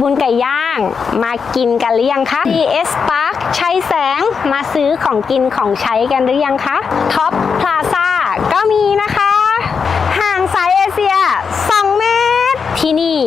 บุญไก่ย่างมากินกันหรือยังคะ CS Park ชัยแสงมาซื้อของกินของใช้กันหรือยังคะท็อปพลาซ่าก็มีนะคะ ห่างสายเอเชีย 2 เมตร ที่นี่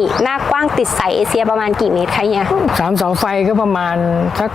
ติดสายเอเชียประมาณกี่เมตรคะเนี่ยสามเสาไฟก็ประมาณสัก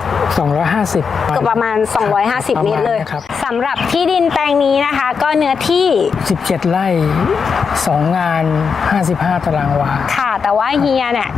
250ก็ประมาณ 250 เมตรเลยครับสำหรับที่ดินแปลงนี้นะคะ ก็เนื้อที่ 17 ไร่ 2 งาน 55 ตารางวา ค่ะ แต่ว่าเฮียเนี่ย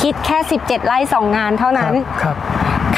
คิดแค่ 17 ไร่ 2 งานเท่านั้น ครับ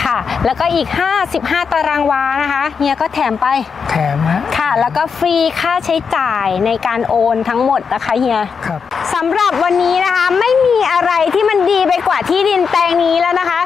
ค่ะ แล้วก็อีก 55 ตารางวานะคะเฮียก็แถมไป แถมฮะ ค่ะ แล้วก็ฟรีค่าใช้จ่ายในการโอนทั้งหมดนะคะเฮีย ครับ สำหรับวันนี้นะคะไม่มีอะไรที่มันดีไปกว่าที่ดินแปลงนี้แล้วนะคะ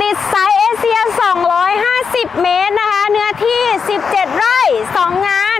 ติดสายเอเชีย 250 เมตรนะคะ เนื้อที่ 17 ไร่ 2 งาน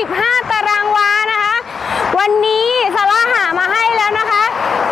55 ตารางวานะคะ วันนี้สาระหามาให้แล้วนะคะ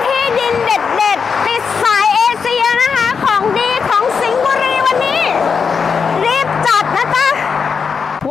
ที่ดินเด็ดๆ ติดสายเอเชียนะคะของดีของสิงห์บุรีวันนี้ รีบจัดนะจ๊ะ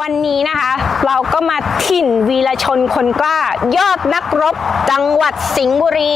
วันนี้นะคะ เราก็มาถิ่นวีรชนคนกล้า ยอดนักรบจังหวัดสิงห์บุรี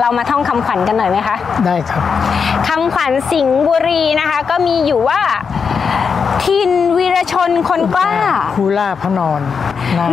เรามาท่องคำขวัญกันหน่อยไหมคะได้ครับคำขวัญสิงห์บุรีนะคะ ก็มีอยู่ว่าถิ่นวีรชนคนกล้าคูล่าพระนอน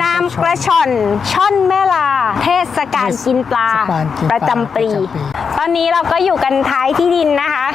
น้ำกระชอนช่อนแม่ลา เทศกาลกินปลาเทศกาลกินปปลาระจำปีประจำปี ตอนนี้เราก็อยู่กันท้ายที่ดินนะคะ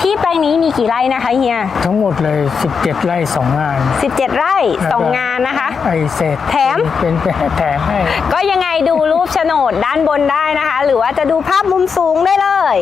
ที่แปลงนี้มีกี่ไร่นะคะเฮีย ทั้งหมดเลย 17 ไร่ 2 งาน 17 ไร่แล้วก็2งานนะคะ ไอเศษแถมเป็นเป็นแถมให้ ก็ยังไงดูรูปโฉนดด้านบนได้นะคะ หรือว่าจะดูภาพมุมสูงได้เลย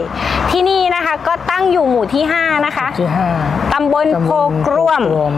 ที่นี่นะ คะก็ตั้งอยู่หมู่ที่ 5 นะคะ ที่5ตำบลโพกรวม รวม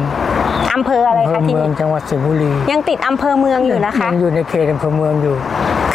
อำเภออะไรอำเภคะอที่เมืองนี่จังหวัดสิงห์บุรียังติดอำเภอเมืองอยู่นะคะ ยังอยู่ในเขตอำเภอเมืองอยู่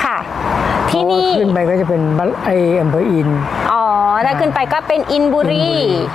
ค่ะ ที่นี่ เพราะว่าขึ้นไปก็จะเป็นบ้านไออำเภออินอ๋อถ้าขึ้นไปก็เป็นอินบุรี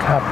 ครับ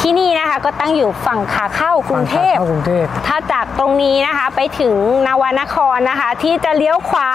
ที่นี่นะ คะก็ตั้งอยู่ฝั่งขาเข้ากรุงเทพ ฝั่ขาเข้ากรุงเทพ ถ้าจากตรงนี้นะคะไปถึงนวนครนะคะ ที่จะเลี้ยวขวา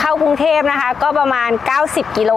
เข้ากรุงเทพนะคะ ก็ประมาณ 90 กิโล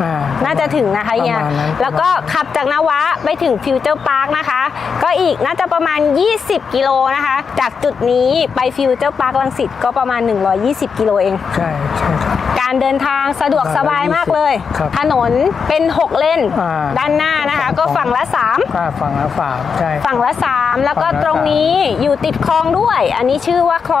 อ่น่าจะถึงนะคะเฮียประมาณนั้นแล้วก็ขับจากนวะไปถึงฟิวเจอร์พาร์คนะคะ ก็อีกน่าจะประมาณ 20 กิโลนะคะ จากจุดนี้ไปฟิวเจอร์พาร์คลังสิตก็ประมาณ 120 กิโลเอง ใช่ใช่ครับ การเดินทางสะดวกสบายมากเลย ครับถนนเป็น 6 เลน อ่าด้านหน้านะคะ ก็ฝั่งละ3ก็ฝั่งละฝาใช่ ฝั่งละ3แล้วก็ฝั่งละตรงนี้อยู่ติดคลองด้วย อันนี้ชื่อว่าคลอ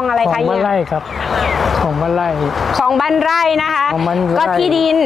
งอะไรของคะบ้านเฮียไร่ครับ ของบ้านไร่ คลองบ้านไร่นะคะคลองบ้านไร่ ก็ที่ดิน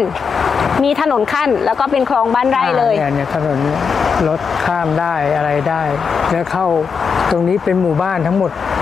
มีถนนขั้น แล้วก็เป็นคลองบ้านไร่เลย อ่าเนี่ยเนี่ยถนนเนี่ยรถข้ามได้อะไรได้ แล้วเข้าตรงนี้เป็นหมู่บ้านทั้งหมดค่ะ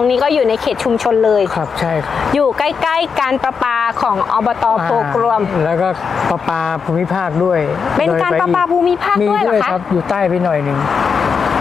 ตรงนี้ก็อยู่ในเขตชุมชนเลย ครับใช่ครับอยู่ใกล้ ๆ การประปาของอบตโพกรวมอ่าแล้วก็ประปาภูมิภาคด้วยเป็นโดยการไประปาภูมิภาคด้วยเหรอมีคะครับอยู่ใต้ไปหน่อยหนึ่ง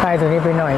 ใต้ตัวนี้ไปหน่อย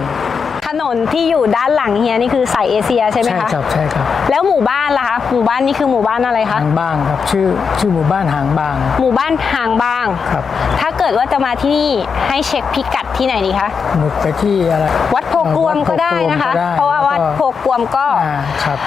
ถนนที่อยู่ด้านหลังเฮียนี่คือสายเอเชียใช่ไหมใช่คะครับใช่ครับ แล้วหมู่บ้านล่ะคะ หมู่บ้านนี่คือหมู่บ้านอะไรคะหางบางครับ ชื่อชื่อหมู่บ้านหางบาง หมู่บ้านหางบาง ครับ ถ้าเกิดว่าจะมาที่นี่ให้เช็คพิกัดที่ไหนดีคะหมุดไปที่อะไรวัดโพกรวมก็ได้นะคะวัดโพกรวมก็ได้เพราะว่าวัดโพกรวมก็อ่าครับ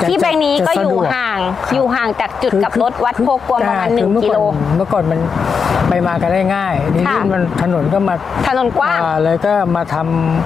จะที่แปลงนี้จะก็อยู่สะดวห่างครับอยู่ห่างจากจุดคือกลับรถวัดคือโพกรวมประมาณอ่หนึ่งคือกิโลเมื่อก่อนเมื่อก่อนมันไปมากันได้ง่ายทีนี้ค่ะมันถนนก็มาถนนกว้างอ่เลยก็มาท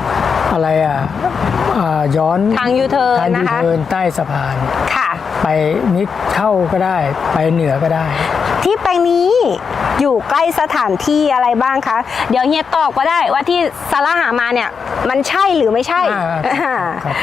ำอะไรอะ อ่าย้อนทางยูเทิร์นทางนะยูคะ เทิร์นใต้สะพาน ค่ะ ไปนิดเข้าก็ได้ ไปเหนือก็ได้ ที่แปลงนี้อยู่ใกล้สถานที่อะไรบ้างคะ เดี๋ยวเฮียตอบก็ได้ว่าที่สาระหามาเนี่ย มันใช่หรือไม่ใช่อ่าครับ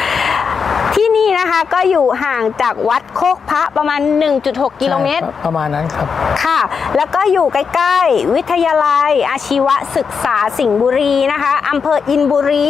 ที่นี่นะคะก็อยู่ห่างจากวัดโคกพระประมาณ 1.6 กิโลเมตรใช่ประมาณนั้นครับ ค่ะ แล้วก็อยู่ใกล้ๆ วิทยาลัย อาชีวศึกษาสิงห์บุรีนะคะอำเภออินบุรี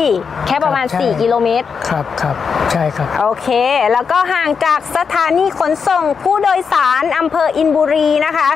แค่ประมาณครับใช่4กิโลเมตร ครับครับใช่ครับ โอเค แล้วก็ห่างจากสถานีขนส่งผู้โดยสารอำเภออินบุรีนะคะ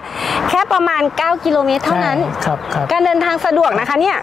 แค่ประมาณ 9 กิโลเมตรเท่านั้นใช่ครับครับการเดินทางสะดวกนะคะเนี่ย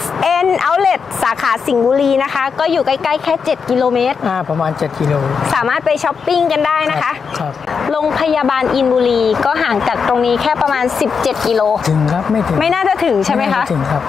FN Outlet สาขาสิงห์บุรีนะคะ ก็อยู่ใกล้ๆ แค่ 7 กิโลเมตร อ่าประมาณ7 กิโล สามารถไปช้อปปิ้งกันได้นะคะ ครับโรงพยาบาลอินบุรี ก็ห่างจากตรงนี้แค่ประมาณ 17 กิโล ถึงครับไม่ถึงไม่น่าจะถึงใช่ไหมคะน่าถึงครับ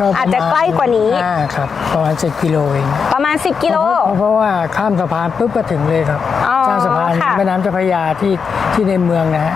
ก็อาจจะปรมณใกล้กว่านี้ อ่าครับ ประมาณ7กิโลเองประมาณ 10 กิโล เพราะเพราะว่าข้ามสะพานปุ๊บก็ถึงเลยครับอ๋อข้ามสะพานค่ะ แม่น้ำเจ้าพระยาที่ที่ในเมืองนะฮะ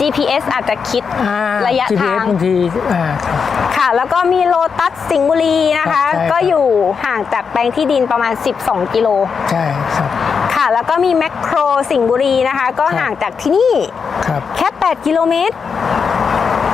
GPS อาจจะคิดอ่า ระยะ GPS ทาง บางทีอ่าครับ ค่ะ แล้วก็มีโลตัสสิงห์บุรีนะคะ ครับใช่ครับ ก็อยู่ห่างจากแปลงที่ดินประมาณ 12 กิโล ใช่ครับ ค่ะ แล้วก็มีแมคโครสิงห์บุรีนะคะ ก็ครับ ห่างจากที่นี่ครับ แค่ 8 กิโลเมตร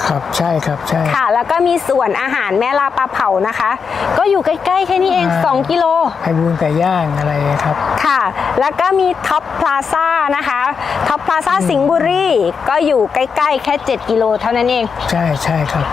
ครับใช่ครับใช่ ค่ะ แล้วก็มีส่วนอาหารแม่ลาปลาเผานะคะ ก็อยู่ใกล้ๆแค่นี้เอง อ่า 2 กิโลไข่บุญไก่ย่างอะไรครับ ค่ะ แล้วก็มีท็อปพลาซ่านะคะท็อปพลาซ่าสิงห์บุรีก็อยู่ใกล้ๆแค่ 7 กิโลเท่านั้นเอง ใช่ใช่ครับ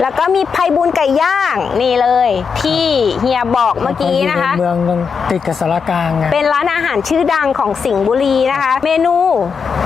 แล้วก็มีไพบุญไก่ย่างนี่เลย ที่เฮียบอกเมื่อกี้นะคะเพราอยู่ในเมืองติดกับสารกลางไง เป็นร้านอาหารชื่อดังของสิงห์บุรีนะคะ เมนูที่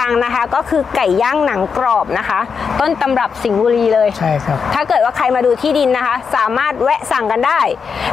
ดังๆนะคะ ก็คือไก่ย่างหนังกรอบนะคะ ต้นตำรับสิงห์บุรีเลย ใช่ครับ ถ้าเกิดว่าใครมาดูที่ดินนะคะ สามารถแวะสั่งกันได้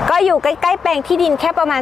ก็อยู่ใกล้ๆแปลงที่ดินแค่ประมาณ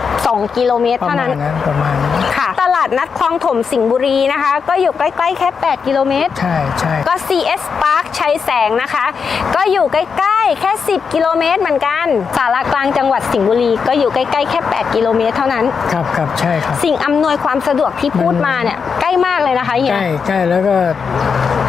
12 กิโลเมตรประเท่ามานั้ณนนั้นประมาณนั้นค่ะ ตลาดนัดคลองถมสิงห์บุรีนะคะ ก็อยู่ใกล้ๆแค่ 8 กิโลเมตร ใช่ใช่ก็ CS Park ชัยแสงนะคะ ก็อยู่ใกล้ๆแค่ 10 กิโลเมตรเหมือนกัน สารกลางจังหวัดสิงห์บุรี ก็อยู่ใกล้ๆแค่ 8 กิโลเมตรเท่านั้น ครับครับใช่ครับ สิ่งอำนวยความสะดวกที่พูดมาเนี่ยใกล้มากเลยนะคะเฮีใกยล้ใกล้แล้วก็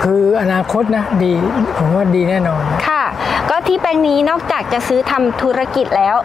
คืออนาคตนะดีผมว่าดีแน่นอน ค่ะ ก็ที่แปลงนี้นอกจากจะซื้อทำธุรกิจแล้ว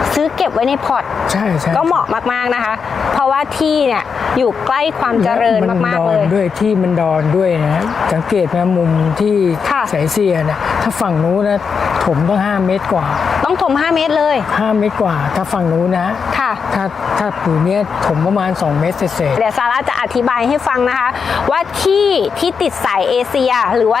ซื้อเก็บไว้ในพอร์ตใช่ใช่ก็เหมาะมากๆนะคะ เพราะว่าที่เนี่ยอยู่ใกล้ความเจริญและมากดๆอเลนยด้วยที่มันดอนด้วยนะสังเกตไหมมุมที่ค่ะสายเสียนะถ้าฝั่งนู้นนะถมต้อง 5 เมตรกว่า ต้องถม 5 เมตรเลย 5 เมตรกว่า ถ้าฝั่งนู้นนะค่ะถ้าถ้าผืนเนี้ยถมประมาณ 2 เมตรเศษเดี๋ยวซาร่าจะอธิบายให้ฟังนะคะ ว่าที่ที่ติดสายเอเชีย หรือว่า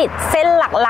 ติดเส้นหล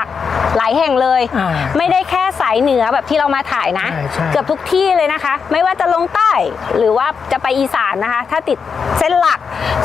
ักๆ หลายแห่งเลย อ่าไม่ได้แค่สายเหนือแบบที่เรามาถ่ายนะ ใช่ใช่ เกือบทุกที่เลยนะคะ ไม่ว่าจะลงใต้หรือว่าจะไปอีสานนะคะ ถ้าติดเส้นหลัก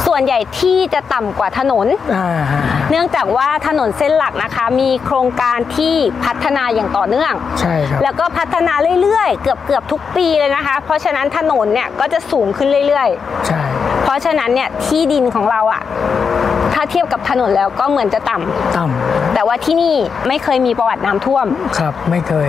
ส่วนใหญ่ที่จะต่ำกว่าถนนๆอ่าฮะเนื่องจากว่าถนนเส้นหลักนะคะ มีโครงการที่พัฒนาอย่างต่อเนื่อง ใช่ครับ แล้วก็พัฒนาเรื่อยๆ เกือบเกือบทุกปีเลยนะคะ เพราะฉะนั้นถนนเนี่ยก็จะสูงขึ้นเรื่อยๆใช่เพราะฉะนั้นเนี่ยที่ดินของเราอะ ถ้าเทียบกับถนนแล้วก็เหมือนจะต่ำต่แต่ว่าที่นี่ไม่เคยมีประวัติน้ำท่วมำครับไม่เคย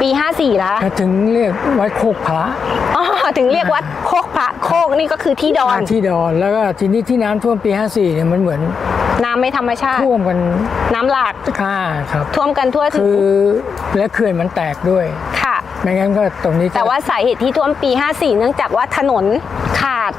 ปี 54แล้วถ้าถึงเรียกวัดโคกพระอ๋อถึงเรียกวัดโคกพระโคกนี่ก็คือที่ดอนาที่ดอนแล้วก็ทีนี้ที่น้ำท่วมปี 54เนี่ยมันเหมือนน้ำไม่ธรรมชาติ ท่วมกันน้ำหลาก ค่าครับ ท่วมกันทั่วถึคืงอและเขื่อนมันแตกด้วยค่ะ ไม่งั้นก็ตรงนี้ก็แต่ว่าสาเหตุที่ท่วมปี 54 เนื่องจากว่าถนนขาด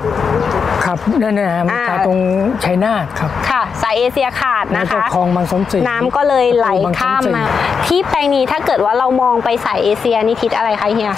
ครับนั่นนะฮะมันอ่า ขาดตรงชัยนาทครับค่ะสายเอเชียขาดแล้วนะก็คะ คลองบางสมศรีน้ำก็เลยไหลข้ามมา ที่แปลงนี้ถ้าเกิดว่าเรามองไปสายเอเชียนี่ทิศอะไรคะเฮีย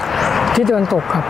ที่ตะวันตกครับ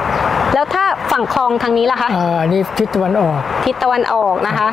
แล้วถ้า ฝั่งคลองทางนี้ล่ะคะอ่าอันนี้ทิศตะวันออก ทิศตะวันออกนะคะ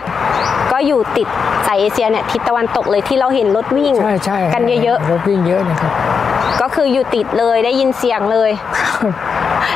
ก็อยู่ติดสายเอเชียเนี่ยทิศตะวันตกเลยที่เราเห็นรถวิ่งใช่ใช่กันเยอะรถวิ่งเยอะนะครับๆก็คืออยู่ติดเลยได้ยินเสียงเลย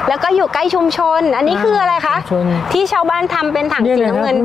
แล้วก็อยู่ใกล้ชุมชน อันนี้คืออะไรคะ ชุมชน ที่ชาวบ้านทำเป็นถังเนี่ยสีเลยครับน้ำเงิน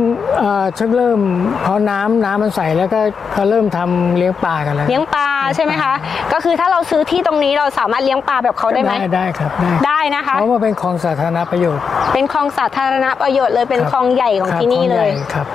อ่าชักเริ่มพอน้ำน้ำมันใสแล้วก็เขาเริ่มทำเลี้ยงปลากันแล้วเลี้ยงปลาใช่ไหมคะ ก็คือถ้าเราซื้อที่ตรงนี้เราสามารถเลี้ยงปลาแบบเขาได้ไหม ได้ได้ครับได้ได้นะคะ เพราะว่าเป็นคลองสาธารณประโยชน์ เป็นคลองสาธารณประโยชน์เลยเป็นครับ คลองใหญ่ของครับที่นี่คลองเลใหญ่ยครับ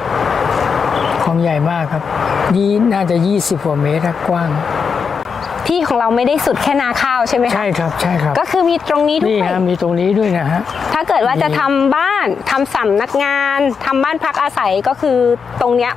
คลองใหญ่มากครับยี่น่าจะ 20กว่าเมตรครับกว้าง ที่ของเราไม่ได้สุดแค่นาข้าวใช่ไหมคะใช่ครับใช่ครับ ก็คือมีตรงนี้ด้นี่วย ฮะมีตรงนี้ด้วยนะฮะ ถ้าเกิดว่าจะทำบ้านทำสำนักงานทำบ้านพักอาศัยก็คือตรงเนี้ย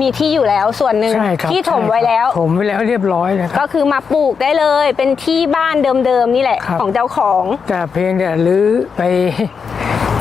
มีที่อยู่แล้วส่วนหนึ่งใช่ครับที่ถมใช่ครับไว้แล้ว ถมไว้แล้วเรียบร้อยนะคก็รับ คือมาปลูกได้เลย เป็นที่บ้านเดิมๆนี่แหละ ครับ ของเจ้าของแต่เพียงแต่รื้อไป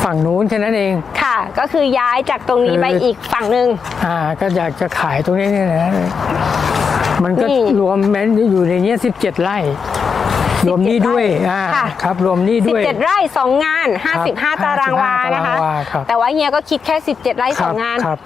ฝั่งนู้นแค่นั้นเอง ค่ะ ก็คือย้ายจากตรงนี้คือ ไปอีกฝั่งหนึ่งอ่าก็อยากจะขายตรงนี้เนี่ยนะ มันก็นี่รวมแม้นอยู่ในเนี้ย17 ไร่ รวมนี่ด้วยอ่าค่ะ ครับ รวมนี่ด้วย 17 ไร่ 2 งาน 55ตารางวา55นะคะ ตารางวาครับ แต่ว่าเฮียก็คิดแค่ 17 ไร่ ครับ2 งาน ครับ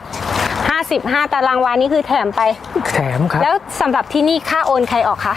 55 ตารางวานี่คือแถมไป แถมครับ แล้วสำหรับที่นี่ค่าโอนใครออกคะ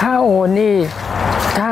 ค่าโอนนี่ ถ้า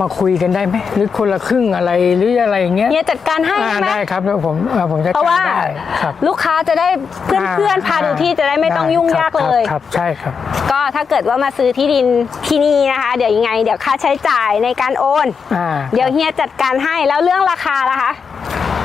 มาคุยกันได้ไหมหรือคนละครึ่งอะไรหรืออะไรอย่างเงี้ย เฮียจัดการให้อ่าใช่ไหมได้ครับแล้วผมอ่าผมจะเพราะว่าได้ครับลูกค้าจะได้เพื่อนๆพาดูที่จะได้ไม่ต้องยุ่งยากครับเลยครับใช่ครับ ก็ถ้าเกิดว่ามาซื้อที่ดินที่นี่นะคะ เดี๋ยวยังไง เดี๋ยวค่าใช้จ่ายในการโอน อ่าเดี๋ยวเฮียจัดการให้แล้วเรื่องราคาล่ะคะ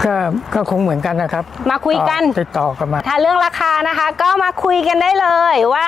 ก็ก็คงเหมือนกันนะครับมาคุยกันต่อติดต่อกันมา ถ้าเรื่องราคานะคะ ก็มาคุยกันได้เลยว่า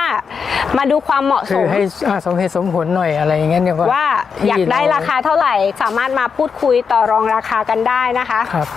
มาดูความเหมาะสคือมให้อ่าสมเหตุสมผลหน่อยอะไรอย่างเงี้ยเนี่ยว่าที่อยากได้ราคาเท่าไหร่ สามารถมาพูดคุยต่อรองราคากันได้นะคะ ครับ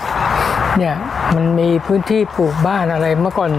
เนี่ยมันมีพื้นที่ปลูกบ้านอะไรเมื่อก่อน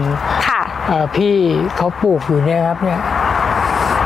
ค่ะ เอ่อพี่เขาปลูกอยู่เนี่ยครับเนี่ยป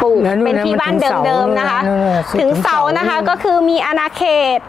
ลูกแล้วนู่นเป็นนะที่มันบ้านถึงเสาเดิมๆนะคะนู่นน่ะถึงถึงเสาเสานะคะนู่นก็คือมีอาณาเขต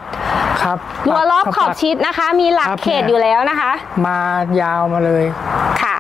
ครับรั้วรอบปักขอบชิดนะคะ มีหลักครับเขตอยู่แล้วนะคะ มายาวมาเลยค่ะ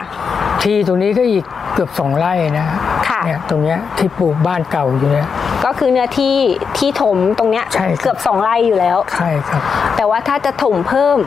ที่ตรงนี้ก็อีกเกือบสองไร่นะค่ะเนี่ยตรงเนี้ยที่ปลูกบ้านเก่าอยู่เนี่ยก็คือเนื้อที่ที่ถมตรงเนี้ยใช่ครับเกือบสองไร่อยู่แล้วใช่ครับ แต่ว่าถ้าจะถมเพิ่ม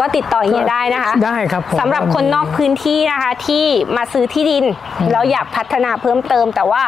ก็ติดต่อเฮียได้นะคะได้ครับผมสำหรับคนนอกพื้นที่นะคะที่มาซื้อที่ดินแล้วอยากพัฒนาเพิ่มเติม แต่ว่า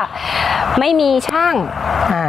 ไม่มีช่างอ่า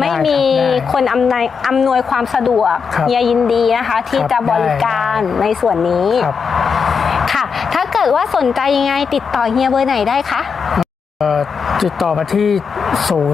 ไม่มีได้รับได้คนอำนวยอำนวยความสะดวกครับเฮียยินดีนะคะ ที่ครับจะบริการได้ในส่วนนี้ครับค่ะ ถ้าเกิดว่าสนใจยังไงติดต่อเฮียเบอร์ไหนได้คะเอ่อติดต่อมาที่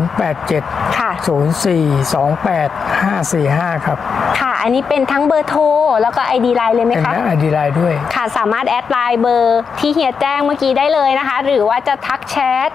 087 ค่ะ 0428 545 ครับ ค่ะ อันนี้เป็นทั้งเบอร์โทรแล้วก็ ID ไลน์เลยไหมเป็นคะไอดีไลน์ด้วย ค่ะสามารถแอดไลน์เบอร์ที่เฮียแจ้งเมื่อกี้ได้เลยนะคะ หรือว่าจะทักแชท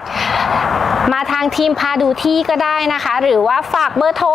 มาทางทีมพาดูที่ก็ได้นะคะ หรือว่าฝากเบอร์โทร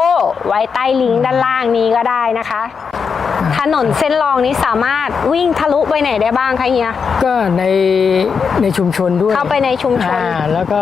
ไว้ใต้ลิงก์ด้านล่างนี้ก็ได้นะคะ ถนนเส้นรองนี้สามารถวิ่งทะลุไปไหนได้บ้างคะเฮีย ก็ในในชุมชนด้วยเข้าไปในชุมชน อ่าแล้วก็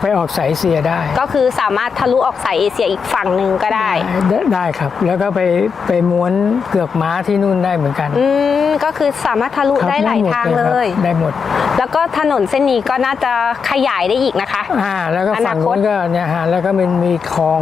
ไปออกสายเสียได้ ก็คือสามารถทะลุออกสายเอเชียอีกฝั่งหนึ่งก็ได้ ได้ได้ครับ แล้วก็ไปไปม้วนเกือกม้าที่นู่นได้เหมือนกันอืมก็คือสามารถทะลุครับได้หลายมดทางคเลรับย ได้หมด แล้วก็ถนนเส้นนี้ก็น่าจะขยายได้อีกนะคะ อ่าแล้วก็ฝั่งอนาคต นู้นก็เนี่ยฮะแล้วก็มันมีคลอง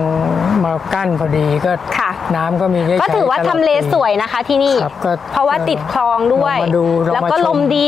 มากั้นพอดีก็ค่ะ น้ำก็มีให้ก็ใช้ถือว่าตลทำดเลปีสวยนะคะที่นี่ ครับก็เพราะว่าติดคลองด้วยเรามาดูเราแล้วก็มาชมลมดี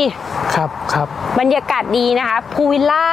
ครับครับ บรรยากาศดีนะคะพูวิลล่า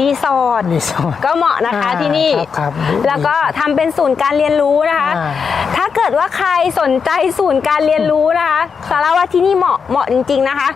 รีสอร์ท รีสอร์ทก็เหมาะนะคะอ่าที่นี่ ครับครับดีแล้วก็ทำเป็นศูนย์การเรียนรู้นะคะ อ่าถ้าเกิดว่าใครสนใจศูนย์การเรียนรู้นะคะสาระว่าที่นี่เหมาะเหมาะจริง ๆนะคะ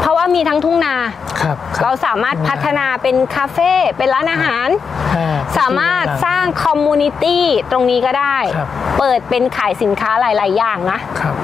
เพราะว่ามีทั้งทุ่งนาครับคบเราสามารถพัฒนาเป็นคาเฟ่เป็นร้านอาหารอ่สามารถสร้างคอมมูนิตี้ตรงนี้ก็ได้ครับเปิดเป็นขายสินค้าหลาย ๆ อย่างนะครับ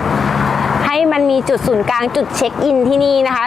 ให้มันมีจุดศูนย์กลางจุดเช็คอินที่นี่นะคะ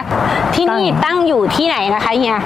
ที่นี่ตั้งตั้งอยู่ที่ไหนนะคะเฮีย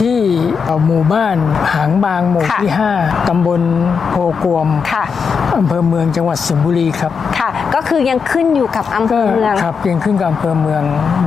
ที่หมู่บ้านหางบางหมู่ค่ะที่ 5 ตำบลโพกวมค่ะอำเภอเมืองจังหวัดสิงห์บุรีครับค่ะ ก็คือยังขึ้นอยู่กับอำเภก็อเมืองครับยังขึ้นกับอำเภอเมือง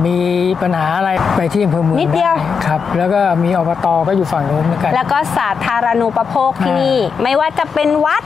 มีปัญหาอะไรไปที่อำเภอเมืองนิดเดียวครับ แล้วก็มีอบตก็อยู่ฝั่งนู้นเหมือนกัน แล้วก็สาธารณูปโภคที่นี่ไม่ว่าจะเป็นวัด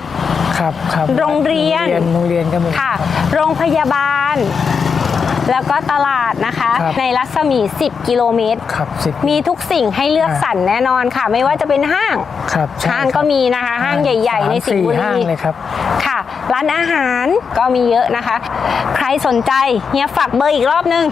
ครับครับโรงเรียนโรงเรียนก็มีค่ะ โรงพยาบาล แล้วก็ตลาดนะคะครับในรัศมี 10 กิโลเมตร ครับสิบ มีทุกสิ่งให้เลือกสรรแน่นอนค่ะ ไม่ว่าจะเป็นห้าง ครับใช่ห้างครับก็มีนะคะ ห้างใหญ่ ๆ ในสิงห์บุสามสี่ห้างรีเลยครับ ค่ะ ร้านอาหารก็มีเยอะนะคะ ใครสนใจเฮียฝากเบอร์อีกรอบนึง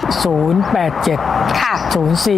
087 ค่ะ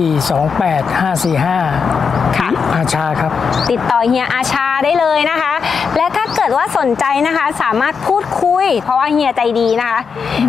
0428 545 ค่ะ อาชาครับ ติดต่อเฮียอาชาได้เลยนะคะ และถ้าเกิดว่าสนใจนะคะ สามารถพูดคุย เพราะว่าเฮียใจดีนะคะ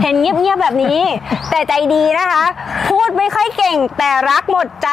เห็นเงียบๆแบบนี้แต่ใจดีนะคะ พูดไม่ค่อยเก่งแต่รักหมดใจ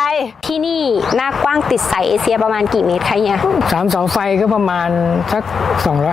ที่นี่หน้ากว้างติดสายเอเชียประมาณกี่เมตรคะเฮียสามเสาไฟก็ประมาณสัก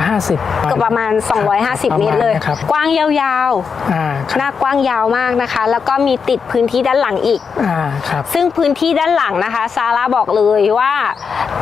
250ก็ประมาณ 250 เมตรเลยครับกว้างยาวอ่าๆคหรับน้ากว้างยาวมากนะคะ แล้วก็มีติดพื้นที่ด้านหลังอีกอ่าครับซึ่งพื้นที่ด้านหลังนะคะ ซาร่าบอกเลยว่า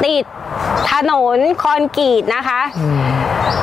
ติดถนนคอนกรีตนะคะอืม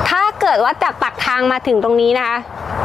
ถ้าเกิดว่าจากปากทางมาถึงตรงนี้นะคะ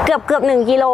เกือบเกือบหนึ่งกิโล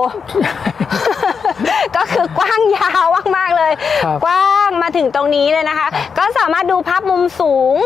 ก็คือกว้างยาวมากๆเลย ครับกว้างมาถึงตรงนี้เลยนะคะ ก็สามารถดูภาพมุมสูง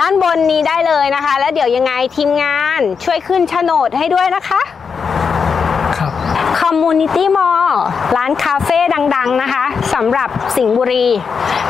ด้านบนนี้ได้เลยนะคะ แล้วเดี๋ยวยังไงทีมงานช่วยขึ้นโฉนดให้ด้วยนะคะครับ คอมมูนิตี้มอลร้านคาเฟ่ดังๆนะคะสำหรับสิงห์บุรี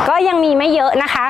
ก็ยังมีไม่เยอะนะคะ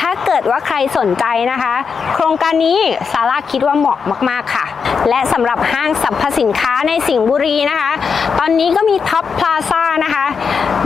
ถ้าเกิดว่าใครสนใจนะคะ โครงการนี้ซาร่าคิดว่าเหมาะมากๆค่ะ และสำหรับห้างสรรพสินค้าในสิงห์บุรีนะคะ ตอนนี้ก็มีท็อปพลาซ่านะคะ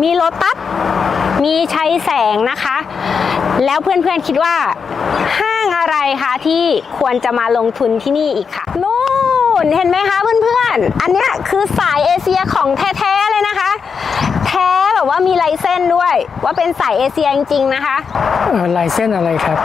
มีโลตัสมีชัยแสงนะคะ แล้วเพื่อนๆคิดว่าห้างอะไรคะที่ควรจะมาลงทุนที่นี่อีกค่ะ นู่นเห็นไหมคะเพื่อนๆ อันเนี้ยคือสายเอเชียของแท้ๆเลยนะคะ แท้แบบว่ามีลายเส้นด้วย ว่าเป็นสายเอเชียจริง ๆ นะคะเอ่อลายเส้นอะไรครับ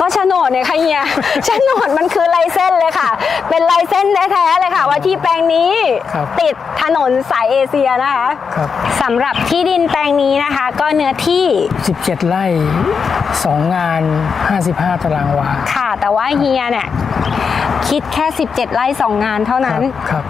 ก็โฉนดเนี่ยค่ะเฮียโฉนดมันคือลายเส้นเลยค่ะ เป็นลายเส้นแท้ๆเลยค่ะ ว่าที่แปลงนี้ครับติดถนนสายเอเชียนะคะครับสำหรับที่ดินแปลงนี้นะคะ ก็เนื้อที่ 17 ไร่ 2 งาน 55 ตารางวาค่ะ แต่ว่าเฮียเนี่ยคิดแค่ 17 ไร่สองงานเท่าคนั้รันบครับ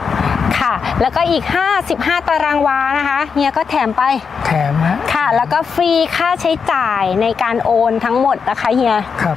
ค่ะ แล้วก็อีก 55 ตารางวานะคะเฮียก็แถมไปแถมฮะค่ะ แล้วก็ฟรีค่าใช้จ่ายในการโอนทั้งหมดนะคะเฮียครับ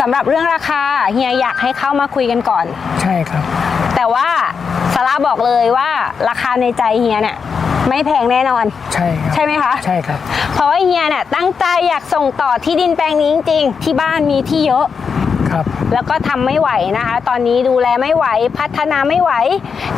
สำหรับเรื่องราคาเฮียอยากให้เข้ามาคุยกันก่อน ใช่ครับ แต่ว่าซาร่าบอกเลยว่าราคาในใจเฮียเนี่ยไม่แพงแน่นอน ใช่ครับใช่ไหมคะใช่ครับ เพราะว่าเฮียเนี่ยตั้งใจอยากส่งต่อที่ดินแปลงนี้จริงๆที่บ้านมีที่เยอะ ครับ แล้วก็ทำไม่ไหวนะคะ ตอนนี้ดูแลไม่ไหวพัฒนาไม่ไหว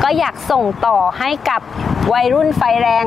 ก็อยากส่งต่อให้กับวัยรุ่นไฟแรง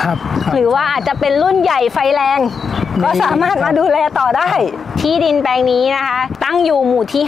ครับครับหรือว่าอาจจะเป็นรุ่นใหญ่ไฟแรงมีก็สามารถมาดูแลต่อได้ ที่ดินแปลงนี้นะคะ ตั้งอยู่หมู่ที่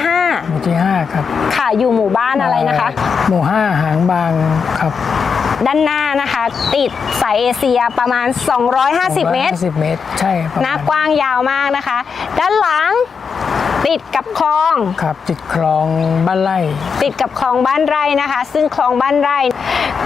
หมู่ที่ห้าครับ5ค่ะอยู่หมู่บ้านอะไรนะคะ หมู่ห้าหางบางครับด้านหน้านะคะ ติดสายเอเชียประมาณ 250 เมตรสิบเมตร ใช่ประหมาน้าณกว้างยาวมากนะคะ ด้านหลัง ติดกับคลอง ครับติดคลองบ้านไร่ ติดกับคลองบ้านไร่นะคะ ซึ่งคลองบ้านไร่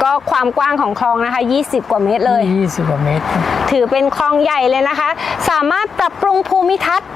ก็ความกว้างของคลองนะคะ 20 กว่าเมตรเลยยี่สิบกว่าเมตรครับ ถือเป็นคลองใหญ่เลยนะคะ สามารถปรับปรุงภูมิทัศน์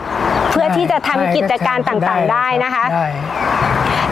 เพื่อที่จะทำกิจการต่างๆได้นะคะ ได้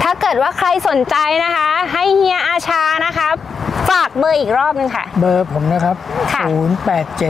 ถ้าเกิดว่าใครสนใจนะคะ ให้เฮียอาชานะคะ ฝากเบอร์อีกรอบหนึงค่ะ เบอร์ผมนะครับ ค่ะ 087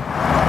04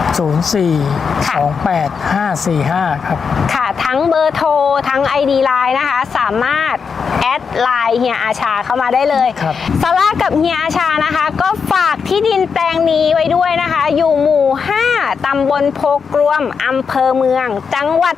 ค่ะ28 545 ครับ ค่ะ ทั้งเบอร์โทร ทั้ง ID Line นะคะ สามารถแอดไลน์เฮียอาชาเข้ามาได้เลยครับ ซาร่ากับเฮียอาชานะคะ ก็ฝากที่ดินแปลงนี้ไว้ด้วยนะคะ อยู่หมู่ 5ตำบลโพกรวมอำเภอเมือง จังหวัด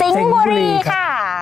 สิงห์บุรีค่ะเพื่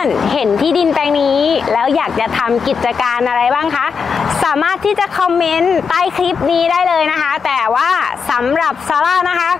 อนๆ เห็นที่ดินแปลงนี้ แล้วอยากจะทำกิจการอะไรบ้างคะ สามารถที่จะคอมเมนต์ใต้คลิปนี้ได้เลยนะคะ แต่ว่าสำหรับซาร่านะคะ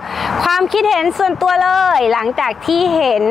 ความคิดเห็นส่วนตัวเลย หลังจากที่เห็น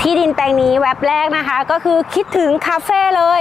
ที่ดินแปลงนี้แว็บแรกนะคะ ก็คือคิดถึงคาเฟ่เลย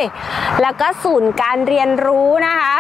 แล้วก็ศูนย์การเรียนรู้นะคะ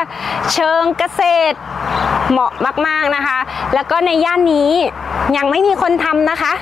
เชิงเกษตรเหมาะมาก ๆนะคะ แล้วก็ในย่านนี้ยังไม่มีคนทำนะคะ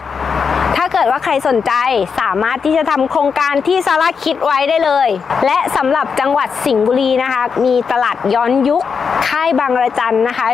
กิดว่าใครสนใจสามารถที่จะทำโครงการที่ซาร่าคิดไว้ได้เลย และสำหรับจังหวัดสิงห์บุรีนะคะ มีตลาดย้อนยุคค่ายบางระจันนะคะ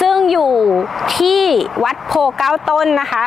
ซึ่งอยู่ที่วัดโพเก้าต้นนะคะ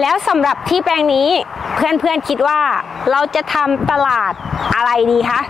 แล้วสำหรับที่แปลงนี้เพื่อนๆคิดว่าเราจะทำตลาดอะไรดีคะ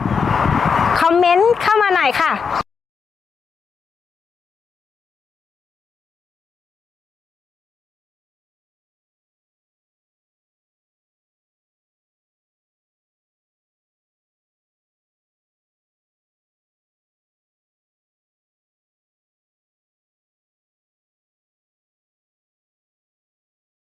คอมเมนต์เข้ามาหน่อยค่ะ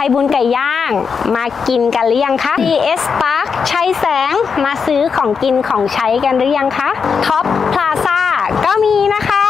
ไทยบุญไก่ย่าง มากินกันหรือยังคะ CS Park ใช้แสงมาซื้อของกินของใช้กันหรือยังคะท็อปพลาซ่าก็มีนะคะ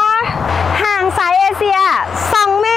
ห่างสายเอเชีย 2 เม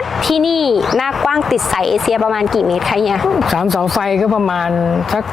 ตร ที่นี่หน้ากว้างติดสายเอเชียประมาณกี่เมตรคะเนี่ยสามเสาไฟก็ประมาณสัก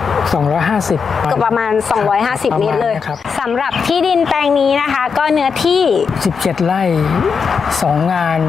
250ก็ประมาณ 250 เมตรเลยครับสำหรับที่ดินแปลงนี้นะคะ ก็เนื้อที่ 17 ไร่ 2 งาน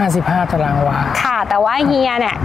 55 ตารางวา ค่ะ แต่ว่าเฮียเนี่ย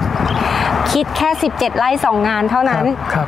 คิดแค่ 17 ไร่ 2 งานเท่านั้นครับ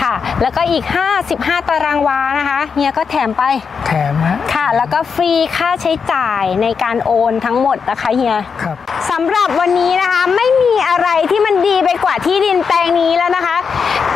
ค่ะ แล้วก็อีก 55 ตารางวานะคะเฮียก็แถมไปแถมฮะค่ะ แล้วก็ฟรีค่าใช้จ่ายในการโอนทั้งหมดนะคะเฮียครับสำหรับวันนี้นะคะไม่มีอะไรที่มันดีไปกว่าที่ดินแปลงนี้แล้วนะคะ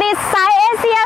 ติดไซส์เอเชีย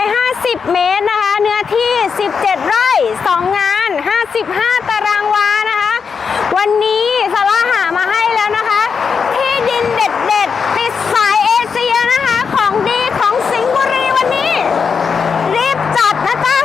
250 เมตรนะคะ เนื้อที่ 17 ไร่ 2 งาน 55 ตารางวานะคะ วันนี้ซาร่าหามาให้แล้วนะคะ ที่ดินเด็ดๆ ติดสายเอเชียนะคะ ของดีของสิงห์บุรีวันนี้ รีบจัดนะจ๊ะ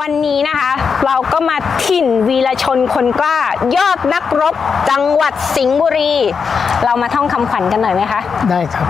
วันนี้นะคะ เราก็มาถิ่ นวีรชนคนกล้า ยอดนักรบจังหวัดสิงห์บุรี เรามาท่องคำขวัญกันหน่อยไหมคะได้ครับ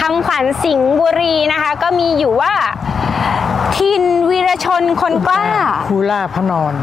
คำขวัญสิงห์บุรีนะคะ ก็มีอยู่ว่าถิ่นวีรชนคนกล้า คูล่าพระนอน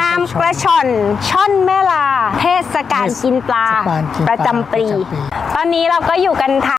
นามกระชอน ช่อนแม่ลา เทศกาลกินปลา เทศกาลกินปลาประจำปีประจำปี ตอนนี้เราก็อยู่กันทาง